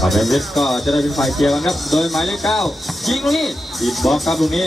ต่อไปเวสก็จะได้เป็นฝ่ายเคลียร์กันครับ โดยหมายเลขเก้ายิงตรงนี้ติดบล็อกครับตรงนี้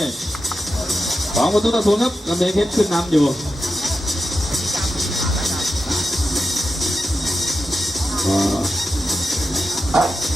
สองประตูต่อศูนย์ครับลำเบเพชรขึ้นนำอยู่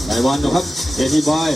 ไดบอลอยู่ครับเอทีบอย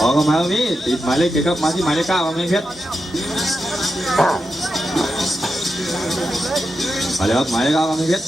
ออกมาตรงนี้ติดหมายเลขเจ็ดครับมาที่หมายเลขเก้าลำเบเพชร มาเลยครับหมายเลขเก้ากำแพงเพชร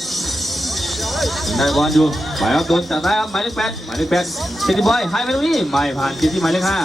ได้บอลอยู่หมายเลขโดนจับได้ครับหมายเลขแปดหมายเลขแปดเซนติบอยให้ไปตรงนี้ไม่ผ่านกินที่หมายเลขห้า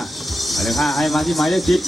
หมายเลขห้าให้มาที่หมายเลขสิบ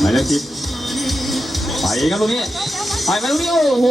หมายเลขสิบไปครับตรงนี้ไปมาตรงนี้โอ้โห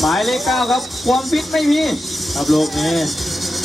หมายเลขเก้าครับความฟิตไม่มีครับลูกนี้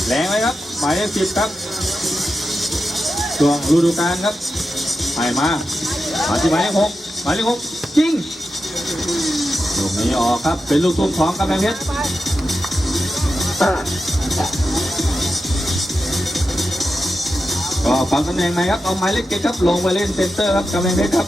แรงเลยครับหมายเลขสิบครับช่วงฤดูกาลครับให้มามาที่หมายเลขหก หมายเลขหกจริงลูกนี้ออกครับ เป็นลูกทุ่งของกำแพงเพชรก็ฟังตำแหน่งไหนครับ เอาหมายเลขเจ็ดครับ ลงไปเล่นเซนเตอร์ครับกำแพงเพชรครับ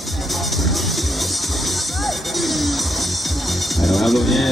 ไปดูครับลูกนี้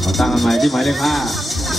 เอาตั้งกันใหม่ที่หมายเลขห้าหมาย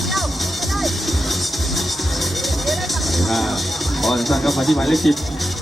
เลขห้าบอลสั้นครับมาที่หมายเลขสิบ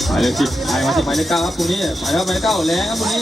หมายเลขสิบให้มาที่หมายเลขเก้าครับตรงนี้หมายเลขหมายเลขเก้าแรงครับตรงนี้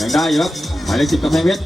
ยังได้อยู่ครับหมายเลขสิบกำแพงเพชร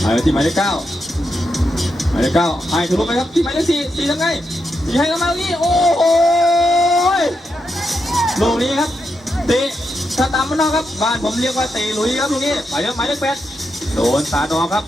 หมายเลขที่หมายเลขเก้าหมายเลขเก้าให้ทะลุไปครับที่หมายเลขสี่สี่ทำไงสี่ให้กันมาตรงนี้โอ้โหลูกนี้ครับเตะถ้าตามมันนอกครับบ้านผมเรียกว่าเตะลุยครับลูกนี้หมายเลขหมายเลขแปดโดนตาดอกครับ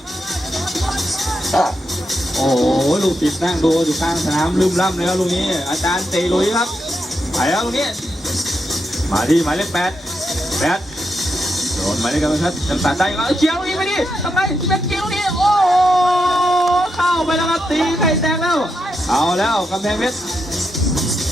โอ้โหลูกติดนั่งดูอยู่ข้างสนามลืมล่ำเลยครับลูกนี้ อาจารย์เตะลุยครับ ไปแล้วลูกนี้ มาที่หมายเลขแปดแปดโดนหมายเลขกันครับยังตัดได้ก็เชียร์ตรงนี้ไปดิทำไมเป็นเชียร์ตรงนี้โอ้เข้าไปแล้วครับตีไข่แตกแล้ว เอาแล้วกำแพงเพชร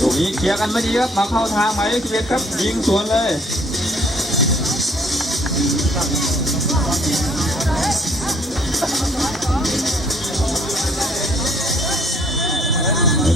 ตรงนี้เคลียร์กันไม่ดีครับมาเข้าทางหมายเลขสิบเอ็ดครับ ยิงสวนเลย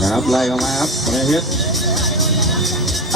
นะครับไล่เข้ามาครับกำแพงเพชร ย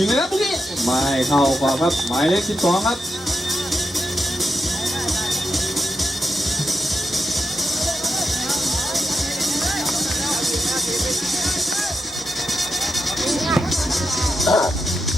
ิงเลยครับตรงนี้ไม่เข้ากว่าครับ หมายเลข 12 ครับ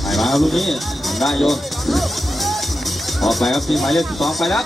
ไปมาครับลูกนี้ได้โยนออกไปครับที่หมายเลข 12 ไปแล้ว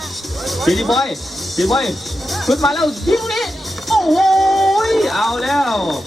ซีดีบอยซีบอยขึ้นมาแล้วยิงนี้ โอ้โห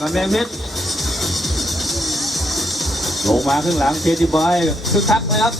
แล้วกำแพงเพชรลงมาข้างหลังเคทีบอยคึกคักเลยครับ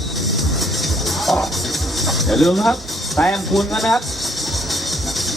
อย่าลืมนะครับแต้มคุณกันนะครับ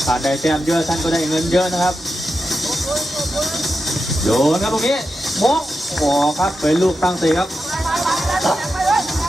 ถ้าได้แต้มเยอะท่านก็ได้เงินเยอะนะครับโยนครับตรงนี้โมกโอ้ครับเป็นลูกตั้งตะครับ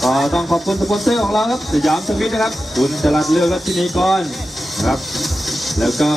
ก็ต้องขอบคุณสปอนเซอร์ของเราครับสยามสวิตนะครับ คุณจรัสเลือกรัชนีกรนครับ แล้วก็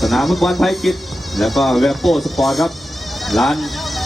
สนามฟุตบอลไทยกิจ แล้วก็เวโป้สปอร์ตครับ ร้าน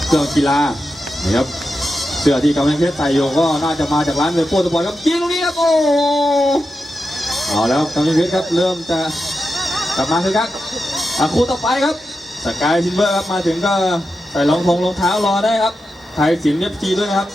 เครื่องกีฬานี่ครับเสื้อที่กำลังเพชรใส่อยู่ก็น่าจะมาจากร้านเวโป้สปอร์ตครับยิงตรงนี้ครับโอ้เอาแล้วกำลังเพชรครับเริ่มจะกลับมาคือครับอะคู่ต่อไปครับสกายซินเวอร์ครับมาถึงก็ใส่รองทงรองเท้ารอได้ครับไทยสินเอฟจีด้วยนะครับ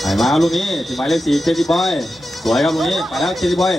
ไหนมาลูกนี้ที่หมายเลขสี่เคทีบอยสวยครับลูกนี้ไปแล้วเคทีบอย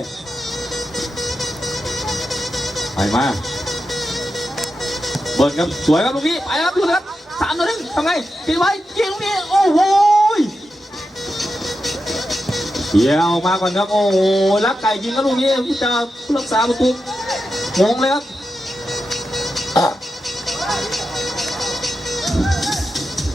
ไปมาเบิร์นครับสวยครับลูกนี้ไปครับดูนครับสามต่อหนึ่งทำไงตีไว้ยิงลูกนี้โอ้โหเดี๋ยวออกมาก่อนครับโอ้โหรักไก่ยิงครับลูกนี้ผู้จะผู้รักษาประตูงงเลยครับ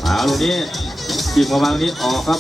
มาลูกนี้ยิงมาบางนี้ออกครับ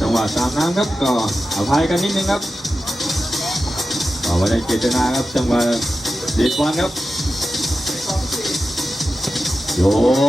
จังหวะตามน้ำครับก็อภัยกันนิดนึงครับก็ไม่ได้เจตนาครับจังหวะเด็ดบอลครับโย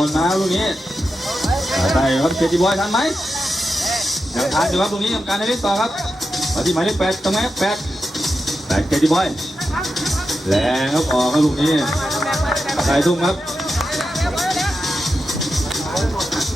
นมาลูกนี้ได้ครับเจติบอยทันไหมยังทันอยู่ครับตรงนี้ทำการในเล่นต่อครับมาที่หมายเลขแปดตรงไหนครับแปดแปดเจติบอยแรงครับออกครับลูกนี้ใส่ทุ่มครับ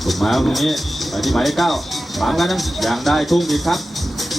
ถูกมาครับตรงนี้ไปที่หมายเลขเก้า ตามกันนะอย่างได้ทุ่งอีกครับ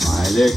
หมายเลข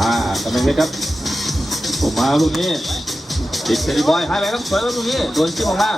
อ่ากำลังเล็กครับ ผมมาลูกนี้ติดเซรีบอยให้ไปครับสวยครับลูกนี้โดนจิ้มออกมา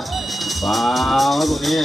ฟาวครับลูกนี้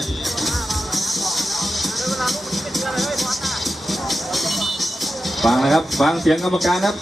ฟังนะครับ ฟังเสียงกรรมการครับ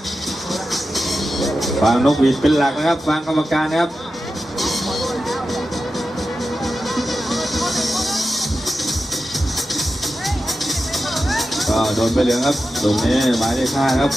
ฟังนกหวีดเป็นหลักนะครับ ฟังกรรมการนะครับ ก็โดนไปเหลืองครับตรงนี้หมายเลขห้าครับ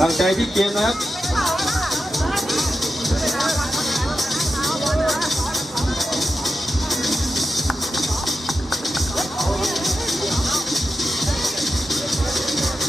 ตั้งใจที่เกมนะครับ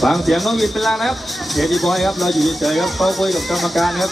ฟังเสียงน้องวินเป็นลางนะครับเจดีบอยครับ เราอยู่เฉยๆครับเขาคุยกับกรรมการครับ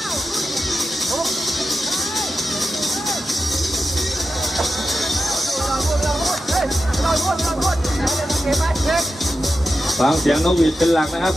ฟังเสียงน้องวินเป็นหลักนะครับ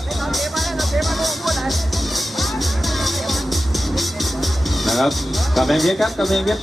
นะครับกำแพงเพชรครับกำแพงเพชร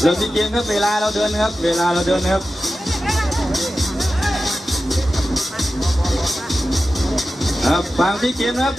เริ่มที่เกมครับเวลาเราเดินนะครับ เวลาเราเดินนะครับครับฟังที่เกมครับ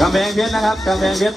กำแพงเพชรนะครับกำแพงเพชร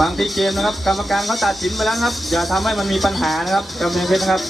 ฟังที่เกมนะครับ กรรมการเขาตัดสินไปแล้วนะครับ อย่าทำให้มันมีปัญหานะครับกำแพงเพชรนะครับ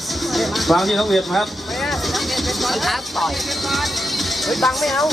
ฟังที่น้องเวียดนะครับบังคับต่อยเฮ้ยบังไม่เอา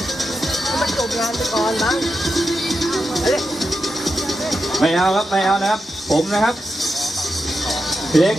ให้มันจบงานไปก่อนบังเฮ้ยไม่เอาครับไม่เอานะครับ ผมนะครับพี่เล็ก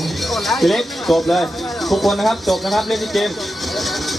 พี่เล็กจบเลย ทุกคนนะครับจบนะครับเล่นที่เกม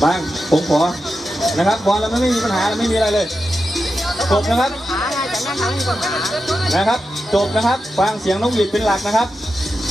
บางผมขอนะครับบอลเราไม่มีปัญหาเราไม่มีอะไรเลยจบนะครับหาไงแต่นั่งทำมีปัญหานะครับ จบนะครับ ฟังเสียงนกหวีดเป็นหลักนะครับ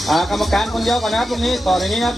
อ่ากรรมการคนเดียวก่อนนะครับตรงนี้ต่อในนี้ครับ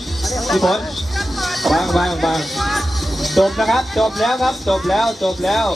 พี่ผลบางบางบางจบนะครับ จบแล้วครับ จบแล้วจบแล้ว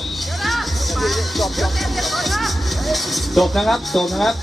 จบนะครับ จบนะครับ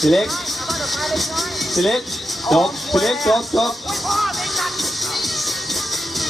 พี่เล็กพี่เล็กจบพี่เล็กจบจบ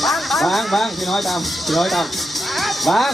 บังบังบางบางพี่น้อยตามพี่น้อยตามบาง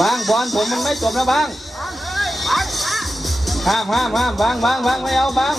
บางบอลผมมันไม่จบนะบาง ห้ามห้ามห้ามบางบางบางไม่เอาบาง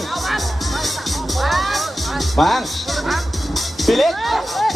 บางพี่เล็ก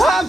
ทำ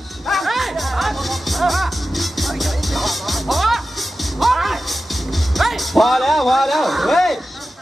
พอแล้วพอแล้วเฮ้ย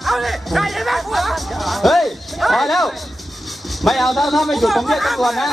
เอาเลยได้ยังไหรอเฮ้ยพอแล้ว ไม่เอาถ้าถ้าไม่หยุดผมเรียกตำรวจนะ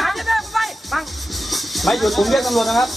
ไม่หยุดผมเรียกตำรวจนะครับ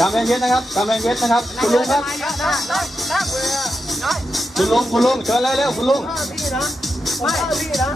กำแพงเพชรนะครับกำแพงเพชรนะครับคุณลุงครับ ได้ได้ได้เว้ยน้อยคุณลุงคุณลุงเชิญเลยเร็วคุณลุงพี่นะไม่พี่นะ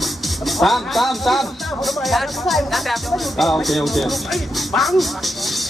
ตามตามตามทำไมอะใส่แบบแบบไม่อยู่อ่าโอเคโอเคบัง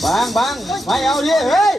บางบางไม่เอาดิเฮ้ย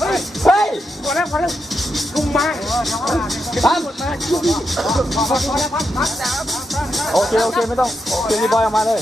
เฮ้ยเฮ้ยพอแล้วพอแล้วลุงมาตามมายุ่งพอพอแล้วพักพักแล้วโอเคโอเคไม่ต้องเจนี่บอยออกมาเลย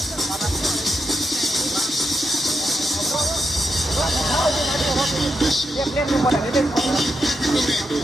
เรียกเรียกทุกคนอะไรเรีย Gracias.